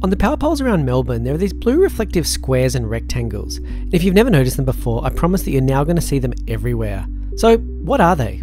On the power poles around Melbourne, there are these blue reflective squares and rectangles. And if you've never noticed them before, I promise that you're now going to see them everywhere. So, what are they?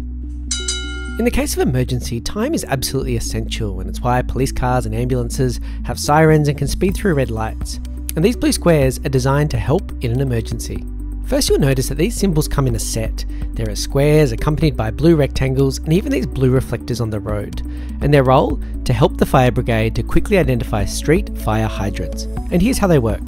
In the case of emergency, time is absolutely essential, and it's why police cars and ambulances have sirens and can speed through red lights. And these blue squares are designed to help in an emergency. First, you'll notice that these symbols come in a set. There are squares accompanied by blue rectangles and even these blue reflectors on the road. And their role? To help the fire brigade to quickly identify street fire hydrants. And here's how they work.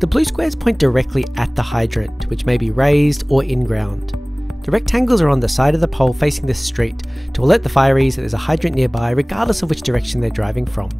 The blue squares point directly at the hydrant, which may be raised or in ground. The rectangles are on the side of the pole facing the street to alert the fireys that there's a hydrant nearby regardless of which direction they're driving from.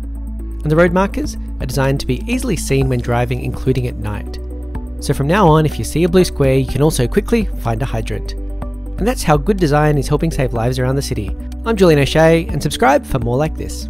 And the road markers are designed to be easily seen when driving, including at night. So from now on, if you see a blue square, you can also quickly find a hydrant. And that's how good design is helping save lives around the city. I'm Julian O'Shea, and subscribe for more like this.